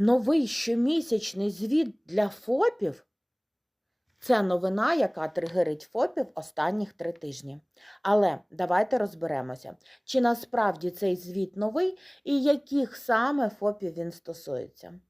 новий щомісячний звіт для ФОПів це новина, яка тригерить ФОПів останніх три тижні. Але давайте розберемося, чи насправді цей звіт новий і яких саме ФОПів він стосується.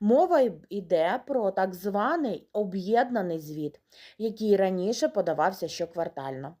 Мова йде про так званий об'єднаний звіт, який раніше подавався щоквартально.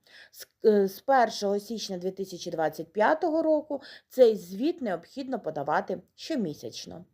Е, з 1 січня 2025 року цей звіт необхідно подавати щомісячно.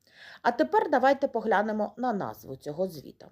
А тепер давайте поглянемо на назву цього звіту.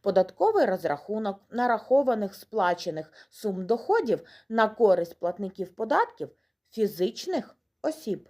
Податковий розрахунок нарахованих сплачених сум доходів на користь платників податків фізичних осіб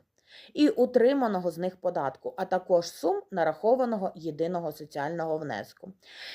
і утриманого з них податку, а також сум нарахованого єдиного соціального внеску.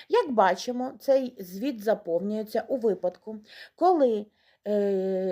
Як бачимо, цей звіт заповнюється у випадку, коли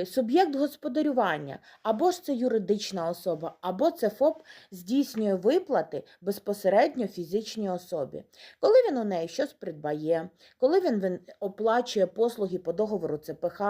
суб'єкт господарювання або ж це юридична особа, або це ФОП здійснює виплати безпосередньо фізичній особі. Коли він у неї щось придбає, коли він, оплачує послуги по договору ЦПХ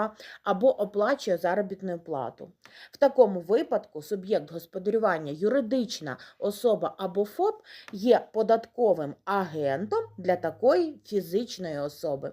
або оплачує заробітну плату. В такому випадку суб'єкт господарювання, юридична особа або ФОП є податковим агентом для такої фізичної особи.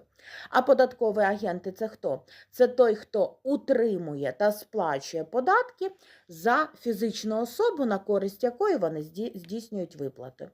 А податкові агенти це хто? Це той, хто утримує та сплачує податки за фізичну особу, на користь якої вони здійснюють виплати.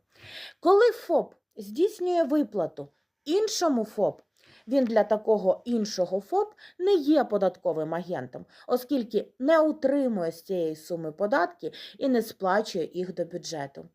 Коли ФОП здійснює виплату іншому ФОП, він для такого іншого ФОП не є податковим агентом, оскільки не утримує з цієї суми податки і не сплачує їх до бюджету.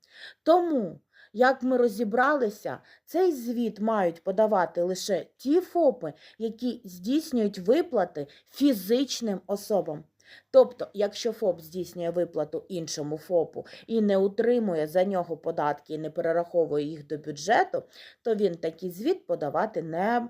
Тому, як ми розібралися, цей звіт мають подавати лише ті ФОПи, які здійснюють виплати фізичним особам. Тобто, якщо ФОП здійснює виплату іншому ФОПу і не утримує за нього податки і не перераховує їх до бюджету, то він такий звіт подавати не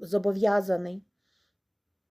зобов'язаний.